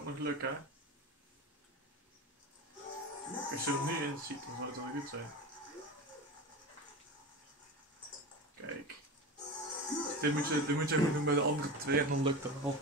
geluk, hè? Als je er nu in ziet, dan zou het wel goed zijn. Kijk. Dit moet je, dit moet je even doen bij de andere twee en dan lukt het wel.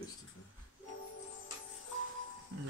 Is te ver.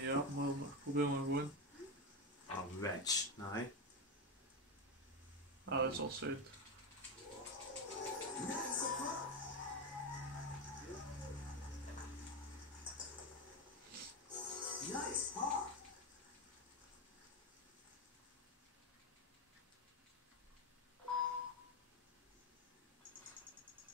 Ja, maar, probeer maar gewoon. Ah, wedge. Nee. Ah, dat is al zit.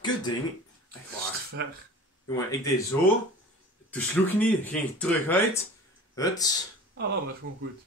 Kut ding. Echt waar. ver. Jongen, ik deed zo. Toen sloeg je niet. Ging terug uit. Huts. Ah, dan is gewoon goed.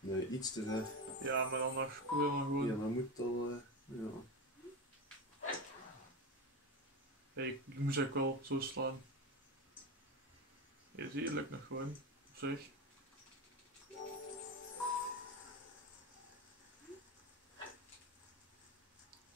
Nee, iets te ver. Ja, maar dan nog, probeer maar gewoon. Ja, dan moet het al... eh, ja. Hey, ik, moest ook wel zo slaan. Je, het lukt nog gewoon. Op zich.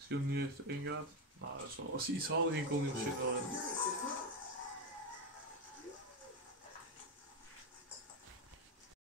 Hem nu even ingaat. Nou, dat is wel, als hij iets harder ging, kon hij misschien wel in.